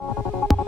you.